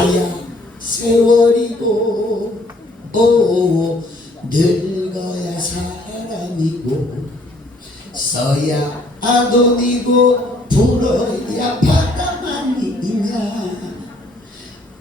가야 세월이고 오 늙어야 사람이고 서야 아돈이고 불어야 바람아니냐?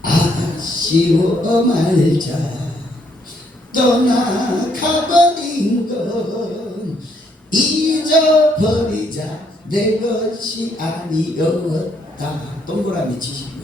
아쉬워 말자. 떠나가버린 건 잊어버리자. 내 것이 아니었다. 동그라미 치시고요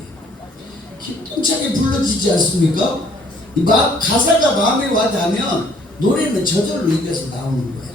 힘동차게 불러지지 않습니까? 이 마, 가사가 마음에 와닿으면 노래는 저절로 입에서 나오는 거야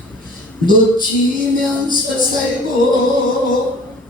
놓치면서 살고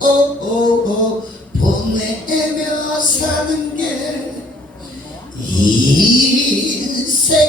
오, 오, 오, 보내며 사는 게 인생의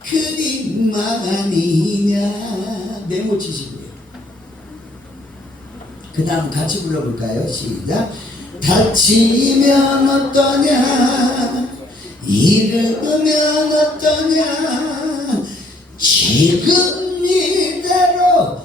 그림 아니냐 메모 치시고요 그 다음 같이 불러볼까요? 시작 다치면 어떠냐? 잃으면 어떠냐? 지금 이대로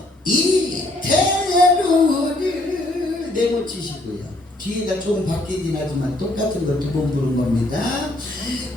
이대로를 메모 치시고요. 뒤에가 조금 바뀌긴 하지만 똑같은 거 두 번 부른 겁니다.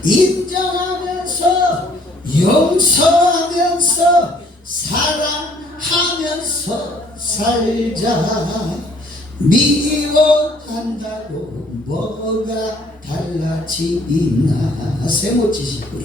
인정하면서 용서하면서 사랑하면서 살자 미워한다고 뭐가 달라지나. 세모 치시고요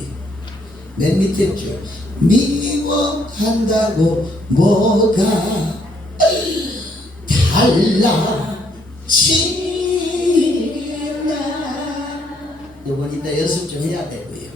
맨 밑에 줄 미워한다고 뭐가 달라지나. 요번 이따 연습 좀 해야 되고요.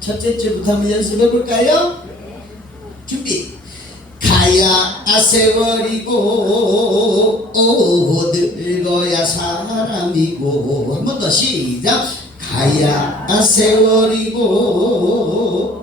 첫째 줄부터 한번 연습해 볼까요? 준비 가야 세월이고 오, 늙어야 사람이고. 한 번 더 시작. 가야 세월이고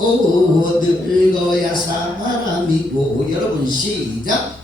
오, 늙어야 사람이고. 여러분 시작.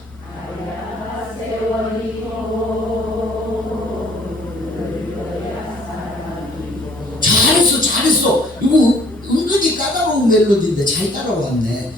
잘했어 잘했어. 이거 은근히 까다로운 멜로디인데 잘 따라왔네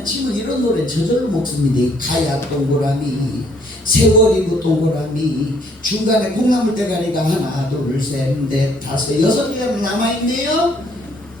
동그라미만 치면 이런 노래 저절로 먹습니다 가야 동그라미 세월이고 동그라미 중간에 콩나물 대가리가 하나 둘셋넷 다섯 여섯 개가 남아있네요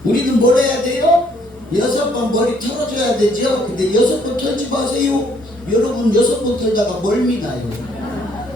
우리는 뭘 해야 돼요? 여섯 번 머리 털어줘야 되죠 근데 여섯 번 털지 마세요 여러분 여섯 번 털다가 멀미나요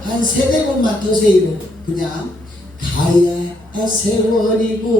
한 세네 번만 터세요 그냥 가야 세월이고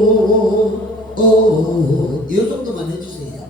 오, 요 정도만 해주세요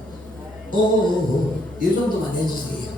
오, 요 정도만 해주세요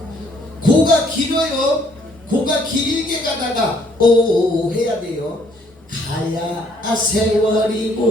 고가 길어요 고가 길게 가다가 오 해야 돼요 가야 세월이고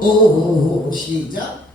오 시작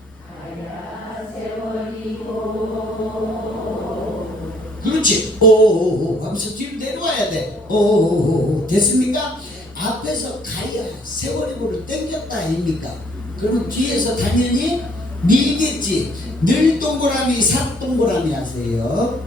그렇지. 오, 하면서 뒤로 내려와야 돼. 오, 됐습니까? 앞에서 가야 세월이고를 땡겼다 아닙니까? 그러면 뒤에서 당연히 밀겠지. 늘 동그라미, 산 동그라미 하세요.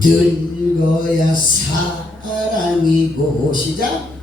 늙어야 사랑이고 시작.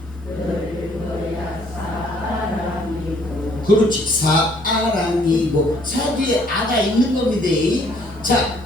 그렇지 사랑이고 사 뒤에 아가 있는 겁니다. 자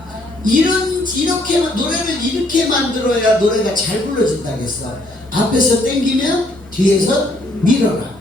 이런 이렇게 노래를 이렇게 만들어야 노래가 잘 불러진다겠어. 앞에서 땡기면 뒤에서 밀어라.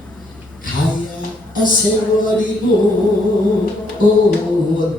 가야 세월이고 오,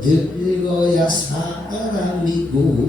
늙어야 사람이고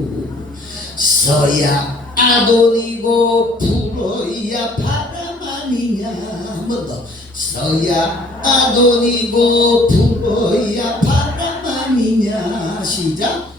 서야 아돈이고 불어야 바람 아니냐? 한번 더. 서야 아돈이고 불어야 바람 아니냐? 시작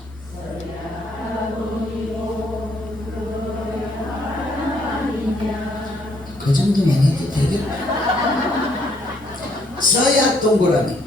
서야 동그라미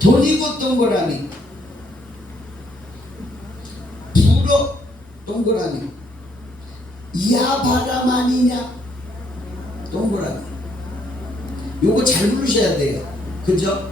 돈이고 동그라미 불어 동그라미 야 바람 아니냐? 동그라미 요거 잘 부르셔야 돼요. 그죠?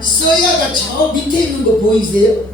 써야가 저 밑에 있는 거 보이세요?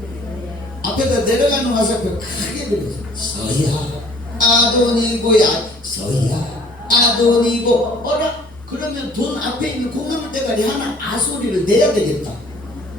앞에다 내려가는 화살표 크게 그려서 써야. 아돈이고야 써야. 아돈이고 어라? 그러면 돈 앞에 있는 콩나물 대가리 하나 아 소리를 내야 되겠다.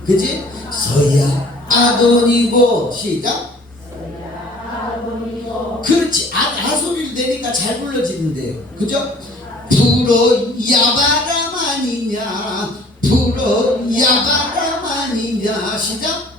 그지? 써야 아돈이고. 시작. 그렇지. 아, 아 소리를 내니까 잘 불러지는데요. 그죠? 불어 야바람 아니냐? 불어 야바람 아니냐? 시작.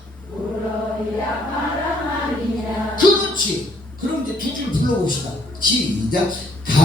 그렇지. 그럼 이제 두 줄 불러봅시다. 시작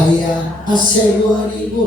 가야 세월이고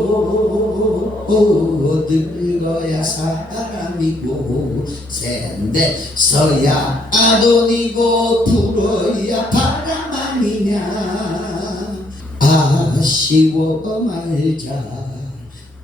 늙어야 사람이고 센데 서야. 아돈이고 불어야 바람 아니냐. 아쉬워 말자.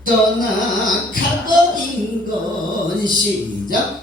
떠나가버린 건 시작.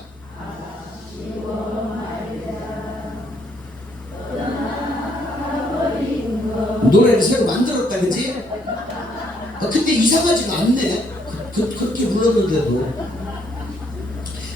노래를 새로 만들었 다 그지? 아, 근데 이상하지가 않네. 그, 그렇게 불렀는데도.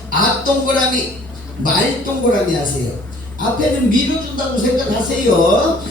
앞동그라미 말동그라미 하세요. 앞에는 밀어준다고 생각하세요.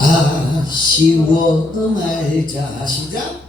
아쉬워 말자. 시작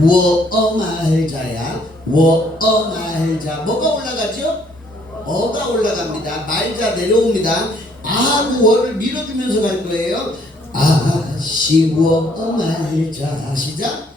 워 말자야. 워 말자. 뭐가 올라가죠? 어가 올라갑니다. 말자 내려옵니다 워를 밀어주면서 갈 거예요. 아쉬워 말자. 시작.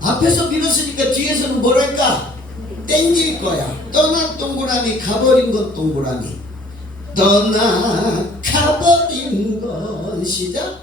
앞에서 밀었으니까 뒤에서는 뭐랄까? 땡길 거야. 떠난 동그라미 가버린 건 동그라미 떠나 가버린 건 시작.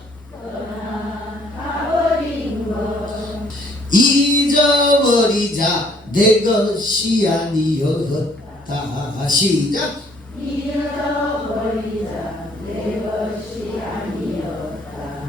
잊어버리자. 내 것이 아니었 다 시작.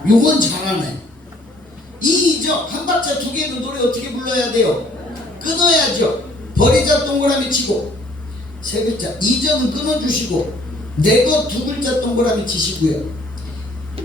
요건 잘하네. 잊어 한 박자 두 개는 노래 어떻게 불러야 돼요? 끊어야죠. 버리자 동그라미 치고. 세 글자. 이전은 끊어주시고 내 것 두 글자 동그라미 치시고요.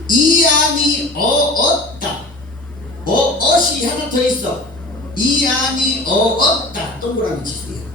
이 안이 어 얻다. 어 얻이 하나 더 있어. 이 안이 어 얻다. 동그라미 치세요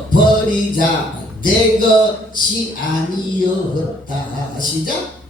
잊어버리자. 내 것이 아니었다. 시작.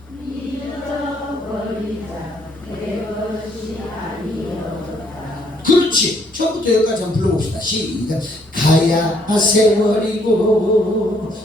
그렇지. 처음부터 여기까지 한번 불러봅시다. 시작. 가야 세월이고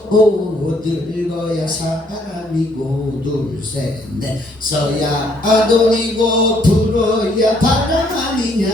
오 늙어야 사람이고 둘셋넷. 서야 아돈이고 불어야 바람 아니냐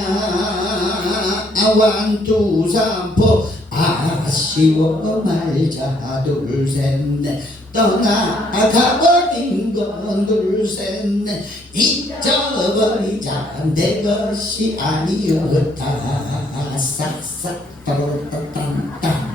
완투삼포 아쉬워 말자. 둘셋넷. 떠나가버린 건 둘셋넷. 잊어버리자. 내 것이 아니었다. 싹싹 따로따땅땅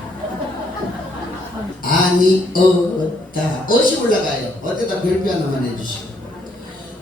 아니었다. 어시 올라가요. 어디다? 별표 하나만 해주시고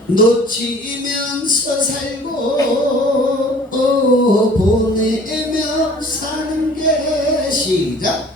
놓치면서 살고 어, 보내며 사는 게 시작.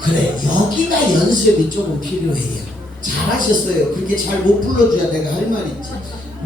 그래 여기가 연습이 조금 필요해요. 잘하셨어요. 그렇게 잘 못 불러줘야 내가 할 말 있지.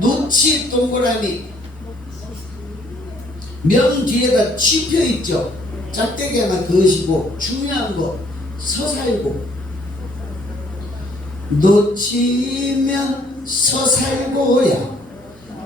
놓치 동그라미. 명 뒤에다 취표 있죠 짝대기 하나 그으시고 중요한 거 서살고. 놓치면 서살고야.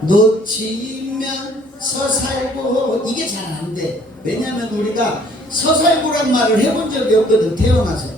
놓치면 서살고. 이게 잘 안 돼. 왜냐면 우리가 서살고란 말을 해본 적이 없거든. 태어나서.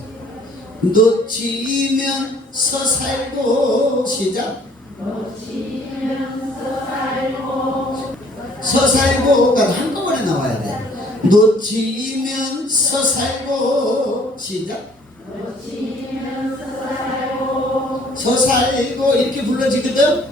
놓치면 서살고. 시작. 서살고가 한꺼번에 나와야 돼 놓치면 서 살고. 시작. 서살고. 이렇게 불러지거든.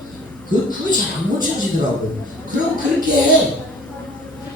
그, 그거 잘 안 고쳐지더라고. 그럼 그렇게 해.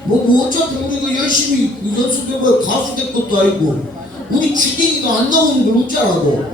뭐, 뭐 어차피 우리가 열심히 연습해봐야 가수 될 것도 아니고. 우리 주댕이가 안 나오는 걸 어쩌라고.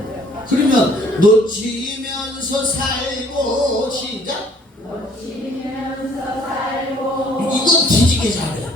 그러면 놓치면서 살고. 시작. 이건 뒤지게 잘해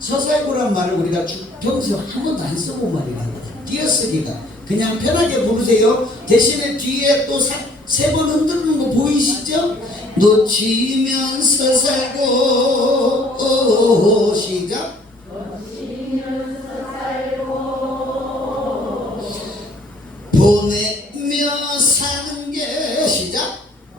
서살고란 말을 우리가 주- 평소에 한 번도 안 써본 말이라거든 띄어쓰기가. 그냥 편하게 부르세요. 대신에 뒤에 또 세 번 흔드는 거 보이시죠? 놓치면서 살고 오, 시작. 보내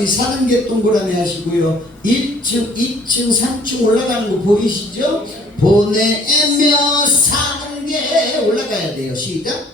몇 동그라미 사는 게 동그라미 하시고요. 1층 2층 3층 올라가는 거 보이시죠? 보내며 사는 게 올라가야 돼요. 시작.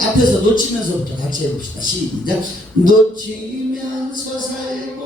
앞에서 놓치면서부터 같이 해봅시다. 시작. 놓치면서 살고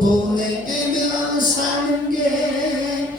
보내며 사는 게.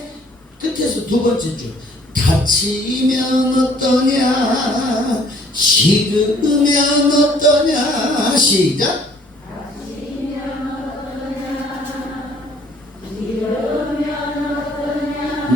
끝에서 두 번째 줄. 다치면 어떠냐 식으면 어떠냐? 시작.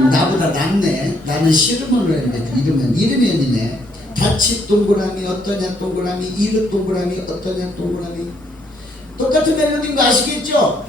나보다 낫네. 나는 싫으면 했는데 이러면 이러면이네. 다치 동그라미 어떠냐 동그라미? 이르 동그라미 어떠냐 동그라미? 똑같은 멜로디인 거 아시겠죠?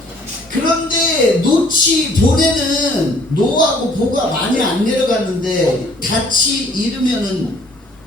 그런데 노치 보내는 노하고 보가 많이 안 내려갔는데 다치 이르면은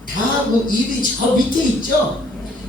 다하고 일이 저 밑에 있죠?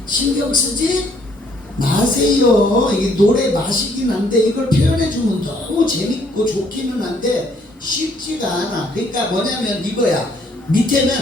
신경 쓰지 마세요. 이게 노래 맛이긴 한데 이걸 표현해주면 너무 재밌고 좋기는 한데 쉽지가 않아. 그러니까 뭐냐면 이거야. 밑에는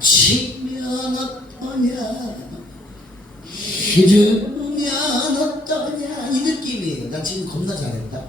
치면 어떠냐 싫으면 어떠냐 이 느낌이에요. 나 지금 겁나 잘했다.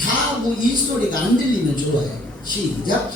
다하고 이 소리가 안 들리면 좋아요. 시작.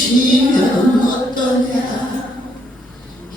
다치면 어떠냐?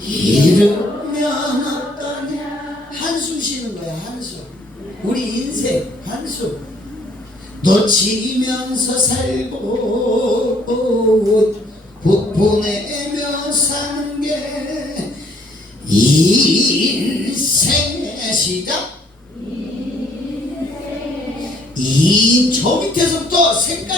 잃으면 어떠냐? 한숨 쉬는 거야 한숨. 우리 인생 한숨. 놓치면서 살고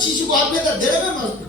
치시고 앞에다 내려가면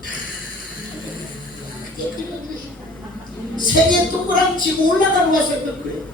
세개 동그라미 치고 올라가는 것을 그래요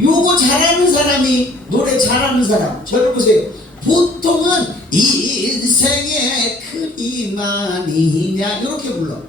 요거 잘하는 사람이 노래 잘하는 사람. 저를 보세요. 보통은 인생의 그리만이냐? 이렇게 불러.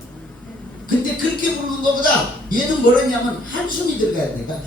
근데 그렇게 부르는 것보다 얘는 뭐랬냐면 한숨이 들어가야 돼. 그러니까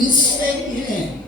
인생에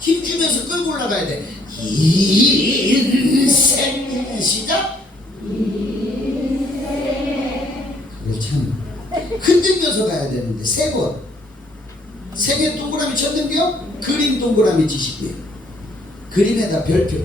힘 주면서 끌고 올라가야 돼 인생의 시작 그걸 참 흔들면서 가야 되는데 세 번. 세 개 동그라미 쳤는데요. 그림 동그라미 치시고요 그림에다 별표.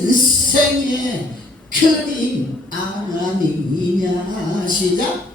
인생의 그림 아니냐? 시작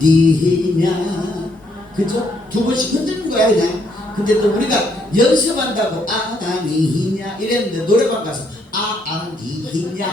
아니냐? 그죠? 두 번씩 흔드는 거야 그냥. 근데 또 우리가 연습한다고 아니냐? 이랬는데 노래방 가서 아니냐?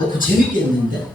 어, 그 재밌겠는데?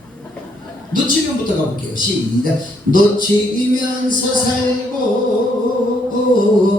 놓치면부터 가볼게요. 시작. 놓치면서 살고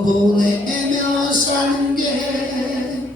보내며 사는 게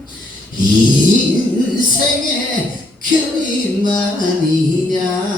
인생의 그림 아니냐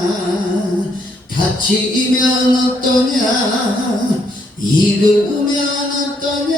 다치면 어떠냐 잃으면 어떠냐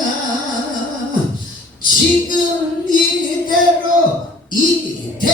지금 이대로 이대로를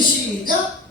시작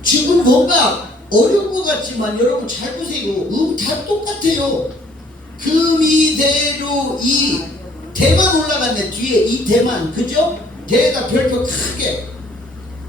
지금 뭔가 어려운 것 같지만 여러분 잘 보세요. 음다 똑같아요. 금이대로 이 대만 올라갔네 뒤에 이 대만 그죠? 대에다 별표 크게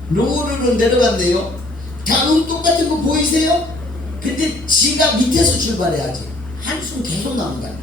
로르르 내려갔네요. 다음 똑같은 거 보이세요? 근데 지가 밑에서 출발해야지. 한숨 계속 나온 거야.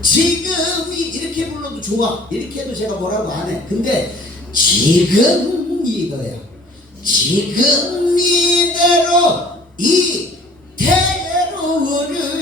지금이 이렇게 불러도 좋아. 이렇게 해도 제가 뭐라고 안 해. 근데 지금 이거야. 지금 이대로 이대로를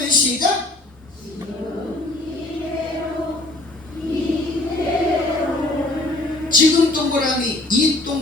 시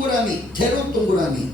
동그라미, 대로 동그라미,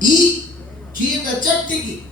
이 뒤에다 짝대기,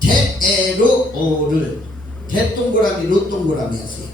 대로를 대동그라미, 로 동그라미 하세요.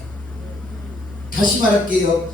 다시 말할게요.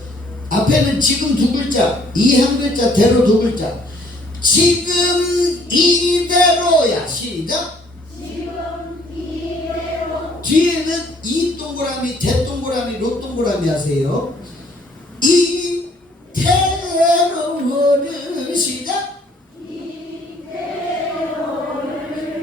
앞에는 지금 두 글자, 이 한 글자, 대로 두 글자. 지금 이대로야. 시작. 뒤에는 이 동그라미, 대동그라미, 로 동그라미 하세요. 이 이대로 오르시다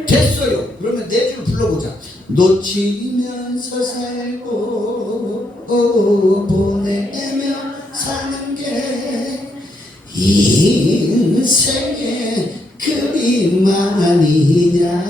됐어요. 네 놓치면서 살고 어, 어, 어, 보내며 사는 게 인생의 그림 아니냐?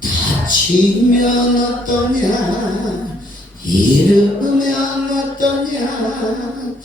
다치면 어떠냐? 이르면 어떠냐?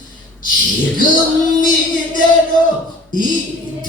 지금 이대로 이대로를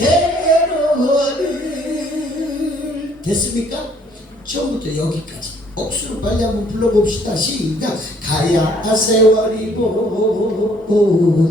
됐습니까? 처음부터 여기까지. 억수로 빨리 한번 불러봅시다. 시작. 가야 세월이고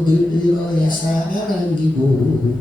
늙어야 사랑이고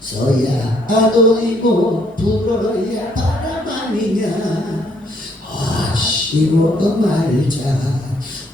서야 아도이고 불어야 바람 아니냐. 아쉬워 말자.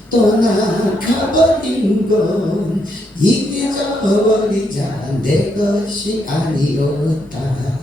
떠나가버린 건 잊어버리자 내 것이 아니었다.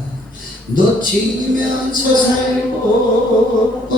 놓치면서 살고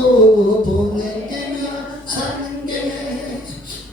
보내며 사는 게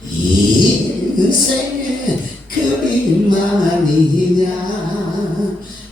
인생의 그림 아니냐.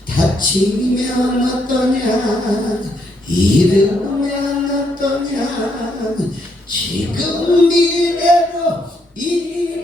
다치면 어떠냐. 잃으면 어떠냐. 지금 이대로 이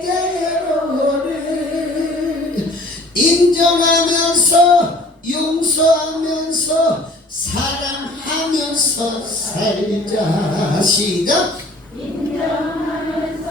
사랑하면서 살자. 시작. 인정하면서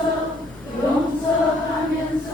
용서하면서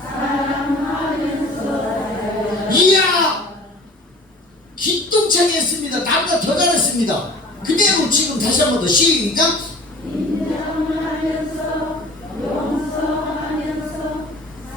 사랑하면서 이야! 기똥차게 했습니다. 나보다 더 잘했습니다. 그대로 지금 다시 한 번 더 시작. 인정하면서 용서하면서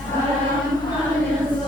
사랑하면서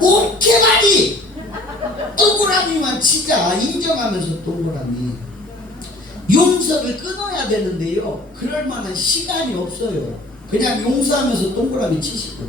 오케바리 동그라미만 치자 인정하면서 동그라미 용서를 끊어야 되는데요. 그럴 만한 시간이 없어요. 그냥 용서하면서 동그라미 치시고.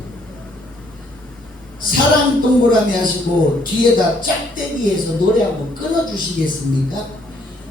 사랑 동그라미 하시고 뒤에다 짝대기 해서 노래 한번 끊어주시겠습니까?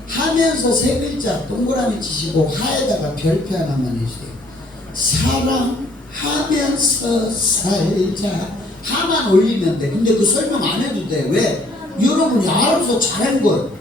하면서 세 글자 동그라미 치시고 하에다가 별표 하나만 해주세요. 사랑하면서 살자. 하만 올리면 돼. 근데 그 설명 안 해도 돼. 왜? 여러분이 알아서 잘한 걸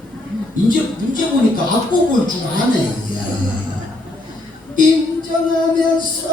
이제 문제 보니까 악보 볼줄 아네. 인정하면서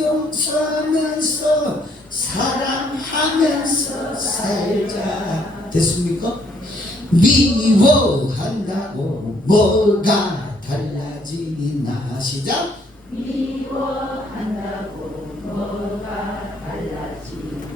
용서하면서 사랑하면서 살자 됐습니까? 미워한다고 뭐가 달라지나 시작 미워한다고 뭐가 달라지나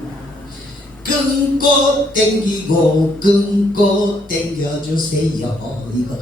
끊고 땡기고 끊고 땡겨주세요. 이거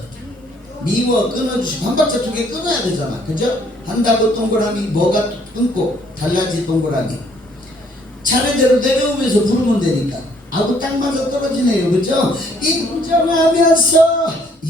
미워 끊어주시고 한 박자 두 개 끊어야 되잖아. 그죠? 한다고 동그라미 뭐가 끊고 달라지 동그라미. 차례대로 내려오면서 부르면 되니까. 아구 딱 맞아 떨어지네요. 그죠? 인정하면서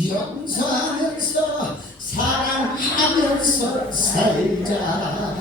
용서하면서 사랑하면서 살자.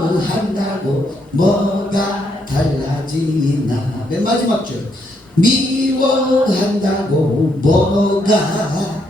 미워한다고 뭐가 달라지나. 맨 마지막 줄. 미워한다고 뭐가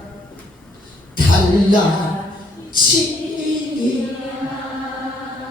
달라지나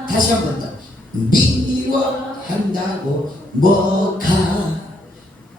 다시 한 번 더. 미워한다고 뭐가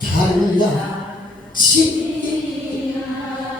달라지나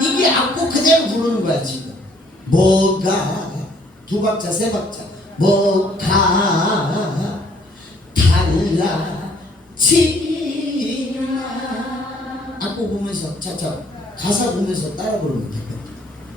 이게 악보 그대로 부르는 거야 지금. 뭐가. 두 박자 세 박자. 뭐가 달라지나. 악보 보면서 차차 가사 보면서 따라 부르면 되거든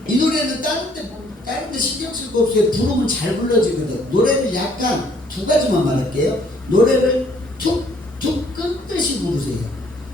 이 노래는 다른 데 다른 데 신경 쓸 거 없어요. 부르면 잘 불러지거든. 노래를 약간 두 가지만 말할게요. 노래를 툭툭 끊듯이 부르세요.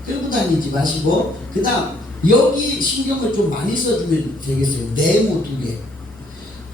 끌고 다니지 마시고 그 다음 여기 신경을 좀 많이 써주면 되겠어요. 네모 두개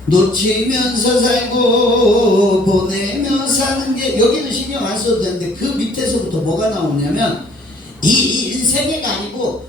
놓치면서 살고 보내며 사는 게 여기는 신경 안 써도 되는데 그 밑에서부터 뭐가 나오냐면 이 인생이가 아니고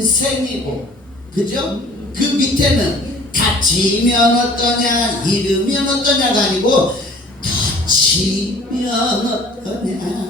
인생이고 그죠? 그 밑에는 다치면 어떠냐 잃으면 어떠냐가 아니고 다치면 어떠냐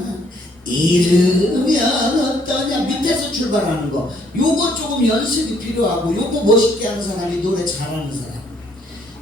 이르면 어떠냐. 밑에서 출발하는 거. 요거 조금 연습이 필요하고 요거 멋있게 하는 사람이 노래 잘하는 사람.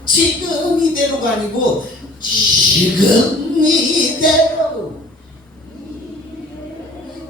지금 이대로가 아니고 지금 이대로.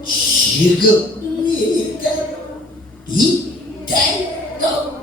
지금 이대로. 이대로.